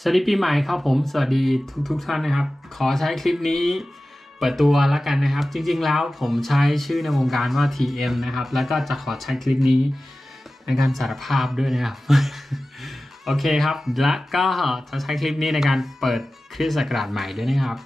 สวัสดีปีใหม่ครับผม สวัสดีทุกทุกท่านนะครับ ขอใช้คลิปนี้เปิดตัวแล้วกันนะครับ จริง ๆ แล้วผมใช้ชื่อในวงการว่า TM นะครับ แล้วก็จะขอใช้คลิปนี้ในการสารภาพด้วยนะครับ โอเคครับ และก็จะใช้คลิปนี้ในการเปิดคริสต์ศักราชใหม่ด้วยนะครับ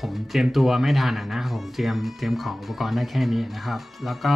ผมเตรียมตัวไม่ทันนะ ผมเตรียมเตรียมของอุปกรณ์ได้แค่นี้นะครับ แล้วก็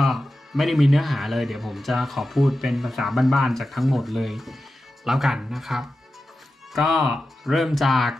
ไม่ได้มีเนื้อหาเลย เดี๋ยวผมจะขอพูดเป็นภาษาบ้านๆจากทั้งหมดเลยแล้วกันนะครับ ก็เริ่มจาก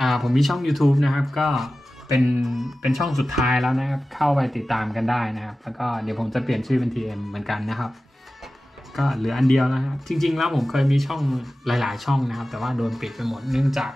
อ่าผมมีช่อง YouTube นะครับ ก็เป็นเป็นช่องสุดท้ายแล้วนะครับ เข้าไปติดตามกันได้นะครับ แล้วก็เดี๋ยวผมจะเปลี่ยนชื่อเป็น TM เหมือนกันนะครับ ก็เหลืออันเดียวนะครับจริง ๆ แล้วผมเคยมีช่องหลาย ๆ ช่องนะครับ แต่ว่าโดนปิดไปหมดเนื่องจาก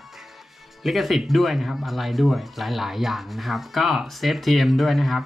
ลิขสิทธิ์ด้วยนะครับ อะไรด้วยหลาย ๆ อย่างนะครับ ก็เซฟ TM ด้วยนะครับ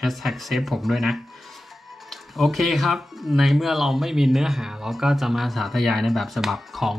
Hashtag เซฟผมด้วยนะ โอเคครับ ในเมื่อเราไม่มีเนื้อหาเราก็จะมาสาธยายในแบบฉบับของ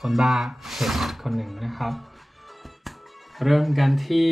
คนบ้าเผ็ดคนหนึ่งนะครับ เริ่มกันที่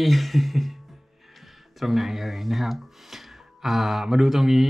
ตรงไหนเอ่ยนะครับมาดูตรงนี้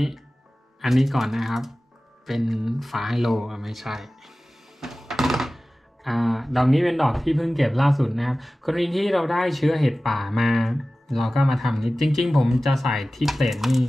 อันนี้ก่อนนะครับ เป็นฝาไฮโลไม่ใช่ดอกนี้เป็นดอกที่เพิ่งเก็บล่าสุดนะครับกรณีที่เราได้เชื้อเห็ดป่ามา เราก็มาทำนี้จริง ๆ ผมจะใส่ที่ plate นี่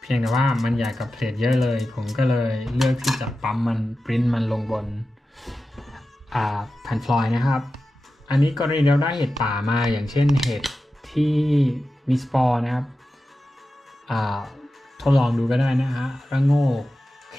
เพียงแต่ว่ามันใหญ่กับ plate เยอะเลย ผมก็เลยเลือกที่จะปั๊มมันปริ้นมันลงบน แผ่นฟอยล์นะครับ อันนี้กรณีเราได้เห็ดป่ามาอย่างเช่นเห็ดที่มีสปอร์นะครับทดลองดูก็ได้นะฮะระโงก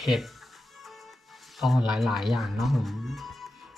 เห็ดอ๋อหลาย ๆ อย่างเนาะผม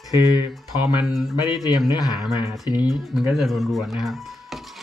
คือพอมันไม่ได้เตรียมเนื้อหามาทีนี้มันก็จะรวนๆนะครับ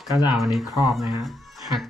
ก็จะเอาอันนี้ครอบนะฮะหัก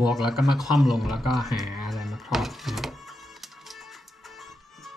บวกแล้วก็มาคว่ำลงแล้วก็หาอะไรมาครอบนะ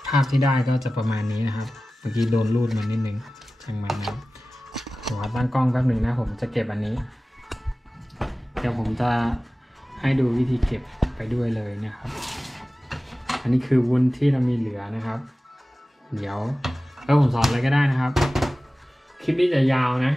ภาพที่ได้ก็จะประมาณนี้นะครับ มื่อกี้โดนรูดมานิดนึงช่างมันนะผมขอตั้งกล้องแป๊บหนึ่งนะผมจะเก็บอันนี้ เดี๋ยวผมจะให้ดูวิธีเก็บไปด้วยเลยนะครับ อันนี้คือวุ้นที่เรามีเหลือนะครับ เดี๋ยวแล้วผมสอนอะไรก็ได้นะครับ คลิปนี้จะยาวนะ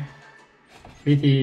วิธี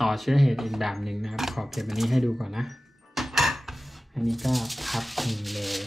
ต่อเชื้อเห็ดอีกแบบหนึ่งนะครับ ขอเก็บอันนี้ให้ดูก่อนนะ อันนี้ก็พับหนึ่งเลย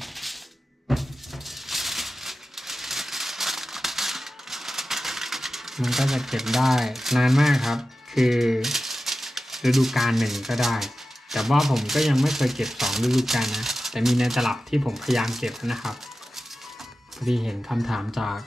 มันก็จะเก็บได้นานมากครับ คือฤดูกาลหนึ่งก็ได้ แต่ว่าผมก็ยังไม่เคยเก็บสองฤดูกาลนะ แต่มีในตลับที่ผมพยายามเก็บนะครับพอดีเห็นคำถามจาก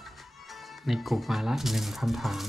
ในกลุ่มมาละหนึ่งคำถาม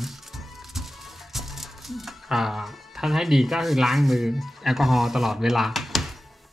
อ่าถ้าให้ดีก็คือล้างมือแอลกอฮอล์ตลอดเวลา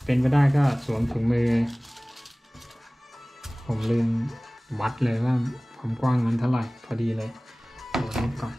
เป็นไปได้ก็สวมถุงมือ ผมลืมวัดเลยว่าความกว้างมันเท่าไหร่พอดีเลย ตรวนิดก่อน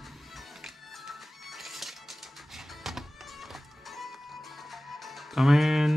ประมาณ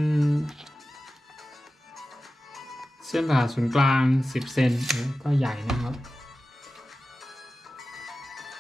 เส้นผ่าศูนย์กลาง 10 เซนเออก็ใหญ่นะครับ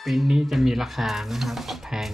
ปีนี้จะมีราคานะครับ แพง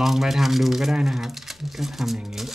ลองไปทำดูก็ได้นะครับ ก็ทำอย่างนี้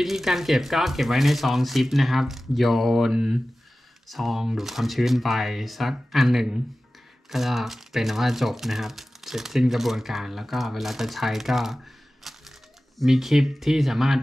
วิธีการเก็บก็เก็บไว้ในซองซิปนะครับ โยนซองดูดความชื้นไปสักอันหนึ่ง ก็จะเป็นว่าจบนะครับ เสร็จสิ้นกระบวนการแล้วก็เวลาจะใช้ก็มีคลิปที่สามารถ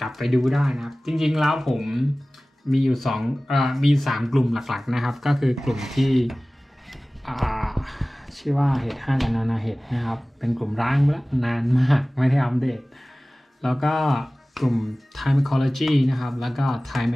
กลับไปดูได้นะครับ จริงๆแล้วผมมีอยู่สองอ่อมีสามกลุ่มหลักๆนะครับ ก็คือกลุ่มที่อ่าชื่อว่าเห็ดห้ากับนานาเห็ดนะครับ เป็นกลุ่มร้างแล้วนานมากไม่ได้อัปเดต แล้วก็ กลุ่ม Time Ecology นะครับ แล้วก็ Time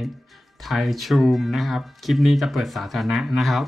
Thai Shroom นะครับ คลิปนี้จะเปิดสาธารณะนะครับ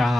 ก็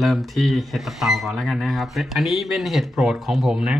เริ่มที่เห็ดตับเต่าก่อนแล้วกันนะครับ อันนี้เป็นเห็ดโปรดของผมนะ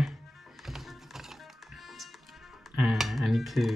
อ่า อันนี้คือ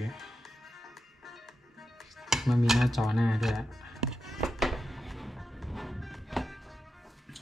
มันมีหน้าจอหน้าด้วยอะ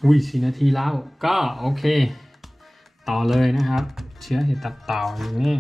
อุ้ยสีนาทีแล้ว ก็โอเค ต่อเลยนะครับ เชื้อเห็ดตับเต่าอย่างนี้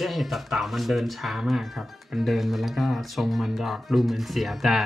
เชื้อเห็ดตับเต่ามันเดินช้ามากครับ มันเดินมาแล้วก็ทรงมันดอกดูเหมือนเสียแต่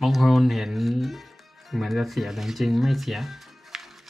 บางคนเห็นเหมือนจะเสียแต่จริงไม่เสีย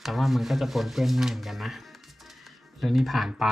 แต่ว่ามันก็จะปนเปื้อนง่ายเหมือนกันนะเรื่องนี้ผ่านไป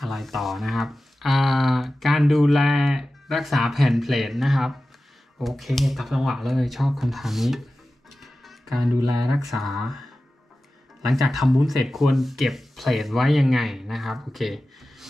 อะไรต่อนะครับาการดูแลรักษาแผ่นเพลทนะครับ โอเคตับจังหวะเลยชอบคำถามนี้ การดูแลรักษา หลังจากทำวุ้นเสร็จควรเก็บเพลทไว้ยังไงนะครับโอเค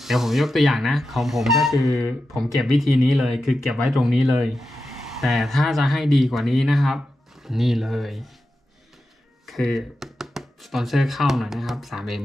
เดี๋ยวผมยกตัวอย่างนะ ของผมก็คือผมเก็บวิธีนี้เลย คือเก็บไว้ตรงนี้เลย แต่ถ้าจะให้ดีกว่านี้นะครับ นี่เลย คือสปอนเซอร์เข้าหน่อยนะครับ 3M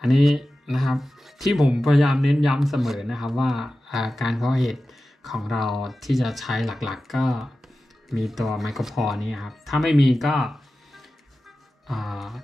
อันนี้นะครับที่ผมพยายามเน้นย้ำเสมอนะครับว่าการเพาะเห็ดของเราที่จะใช้หลักๆก็มีตัวไมโครพอนี่ครับ ถ้าไม่มีก็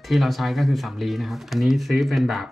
ที่เราใช้ก็คือสำลีนะครับ อันนี้ซื้อเป็นแบบ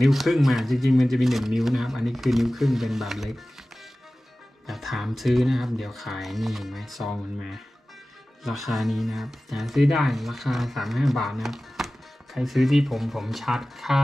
นิ้วครึ่งมาจริง ๆ มันจะมีหนึ่งนิ้วนะครับ อันนี้คือนิ้วครึ่งเป็นแบบเล็กแต่ถามซื้อนะครับ เดี๋ยวขายนี่เห็นไหมซองมันมา ราคานี้นะครับหาซื้อได้ราคาสามห้าบาทนะครับ ใครซื้อที่ผมผมชาร์จค่า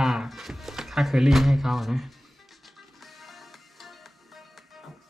ค่าเคอรี่ให้เขานะ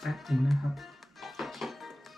แป๊บนึงนะครับ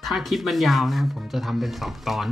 ถ้าคลิปมันยาวนะครับผมจะทำเป็นสองตอน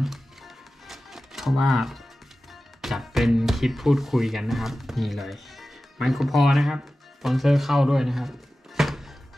เพราะว่าจะเป็นคลิปพูดคุยกันนะครับ นี่เลยไมโครพอนะครับสปอนเซอร์เข้าด้วยนะครับ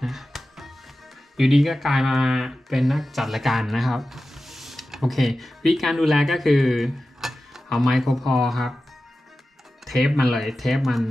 นะอยู่ดีก็กลายมาเป็นนักจัดรายการนะครับ โอเค วิธีการดูแลก็คือ เอาไมโครพอครับ เทปมันเลยเทปมัน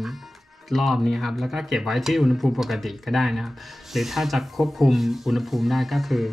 รอบนี้ครับ แล้วก็เก็บไว้ที่อุณหภูมิปกติก็ได้นะครับ หรือถ้าจะควบคุมอุณหภูมิได้ก็คือ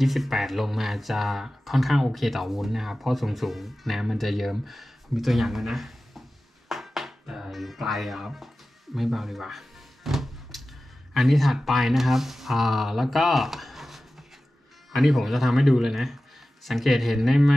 28 ลงมาจะค่อนข้างโอเคต่อวุ้นนะครับ เพราะสูงๆน้ำมันจะเยิ้มมีตัวอย่างกันนะแต่อยู่ไกลครับ ไม่เบาดีกว่า อันนี้ถัดไปนะครับอ่าแล้วก็ อันนี้ผมจะทำให้ดูเลยนะ สังเกตเห็นได้ไหม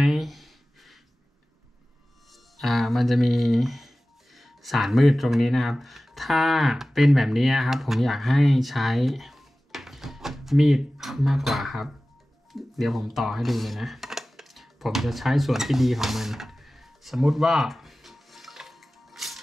อ่ามันจะมีสารมืดตรงนี้นะครับ ถ้าเป็นแบบนี้ครับ ผมอยากให้ใช้มีดมากกว่าครับ เดี๋ยวผมต่อให้ดูเลยนะ ผมจะใช้ส่วนที่ดีของมัน สมมุติว่า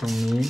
ตรงนี้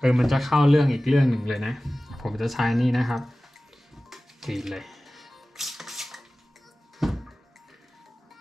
เออ มันจะเข้าเรื่องอีกเรื่องหนึ่งเลยนะ ผมจะใช้นี่นะครับตีเลย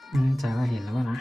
ไม่แน่ใจว่าเห็นแล้วป่ะนะ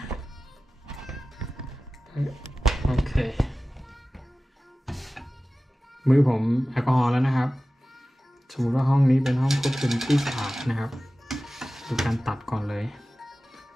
โอเค มือผมแอลกอฮอล์แล้วนะครับ สมมติว่าห้องนี้เป็นห้องควบคุมที่สะอาดนะครับ ดูการตัดก่อนเลย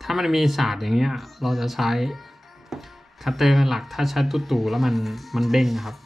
ถ้ามันมีศาสตร์อย่างเงี้ย เราจะใช้คัตเตอร์เป็นหลัก ถ้าใช้ตุ๊ตู่แล้วมันมันเด้งครับ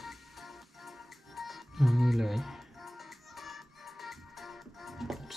นี่เลย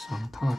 สองทอด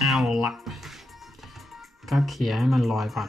เอาละก็เขี่ยให้มันลอยก่อน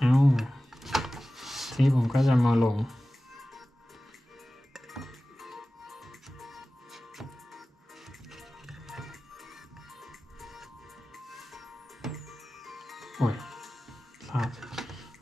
เอาทีนี้ผมก็จะมาลง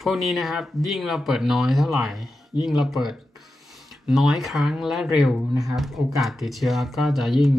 พวกนี้นะครับยิ่งเราเปิดน้อยเท่าไหร่ ยิ่งเราเปิดน้อยครั้งและเร็วนะครับ โอกาสติดเชื้อก็จะยิ่ง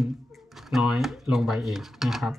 น้อยลงไปอีกนะครับ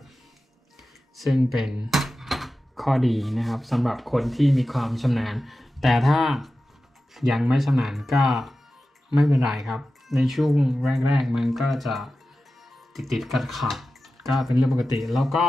ซึ่งเป็นข้อดีนะครับสำหรับคนที่มีความชำนาญ แต่ถ้ายังไม่ชำนาญก็ไม่เป็นไรครับ ในช่วงแรก ๆ มันก็จะติดติดขัดขัดก็เป็นเรื่องปกติ แล้วก็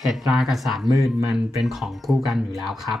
เห็ดรากับสารมืดมันเป็นของคู่กันอยู่แล้วครับ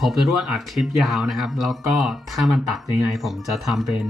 ผมจะร่วดอัดคลิปยาวนะครับ แล้วก็ถ้ามันตัดยังไง ผมจะทำเป็น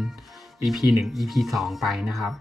EP 1 EP 2 ไปนะครับ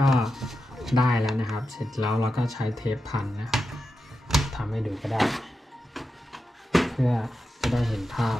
ก็ได้แล้วนะครับ เสร็จแล้วเราก็ใช้เทปพันนะครับทำให้ดูก็ได้ เพื่อจะได้เห็นภาพ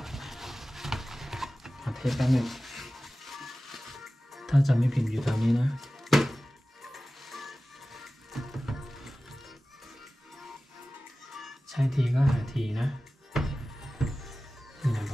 เอาเทปแป๊บนึงถ้าจะไม่พิมพ์อยู่ตรงนี้นะใช้ทีก็หาทีนะ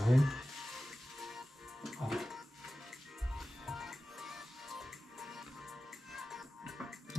าย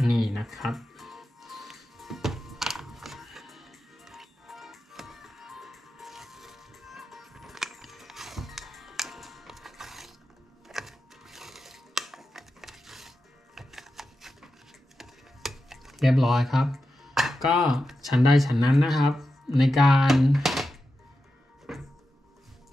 นี่นะครับ เรียบร้อยครับ ก็ชั้นได้ชั้นนั้นนะครับ ในการ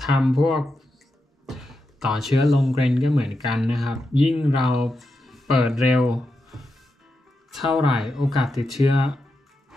ทำพวกต่อเชื้อลงเกรนก็เหมือนกันนะครับ ยิ่งเราเปิดเร็ว เท่าไหร่โอกาสติดเชื้อ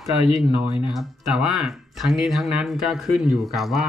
ก็ยิ่งน้อยนะครับ แต่ว่าทั้งนี้ทั้งนั้นก็ขึ้นอยู่กับว่า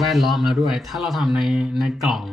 แวดล้อมเราด้วย ถ้าเราทำในในกล่อง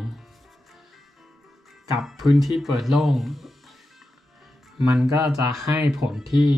กับพื้นที่เปิดโล่ง มันก็จะให้ผลที่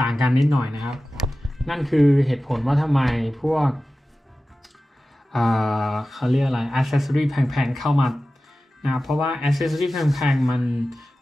ต่างกันนิดหน่อยนะครับ นั่นคือเหตุผลว่าทำไมพวก เขาเรียกอะไร accessory แพงๆ เข้ามานะครับเพราะว่า accessory แพงๆ มัน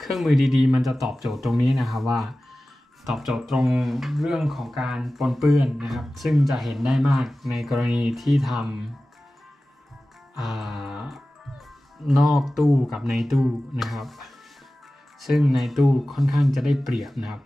เครื่องมือดีๆ มันจะตอบโจทย์ตรงนี้นะครับว่า ตอบโจทย์ตรงเรื่องของการปนเปื้อนนะครับ ซึ่งจะเห็นได้มากในกรณีที่ทำอนอกตู้กับในตู้นะครับ ซึ่งในตู้ค่อนข้างจะได้เปรียบนะครับ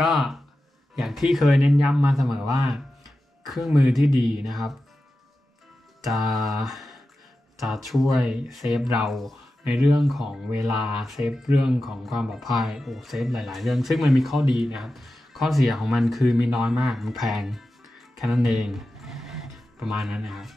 ก็อย่างที่เคยเน้นย้ำมาเสมอว่า เครื่องมือที่ดีนะครับ จะจะช่วยเซฟเราในเรื่องของเวลาเซฟเรื่องของความปลอดภัยโอ้เซฟหลาย ๆ เรื่อง ซึ่งมันมีข้อดีนะครับ ข้อเสียของมันคือมีน้อยมากมันแพงแค่นั้นเองประมาณนั้นนะครับ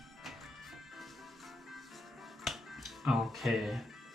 โอเค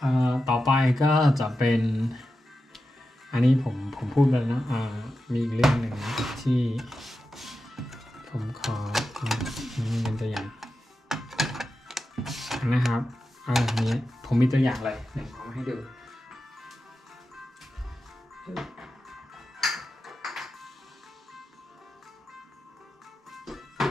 เอ่อต่อไปก็จะเป็น อันนี้ผมผมพูดแล้วนะอ่ามีอีกเรื่องหนึ่งนะที่ผมขออ่านี่เป็นตัวอย่าง นะครับอ่าอันนี้ผมมีตัวอย่างเลยเดี๋ยวเอามาให้ดู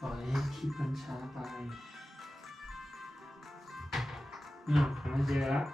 ปล่อยให้คลิปมันช้าไปอะผมมาเจอแล้ว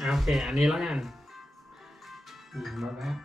อะโอเค อันนี้แล้วกันหยิบมาแบบ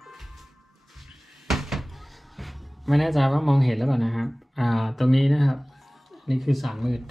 ไม่แน่ใจว่ามองเห็นหรือเปล่านะครับ อ่า ตรงนี้นะครับ นี่คือสามมืด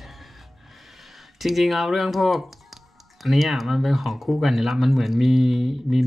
จริงๆเอาเรื่องพวกอันนี้อะมันเป็นของคู่กันนี่ละมันเหมือนมีมี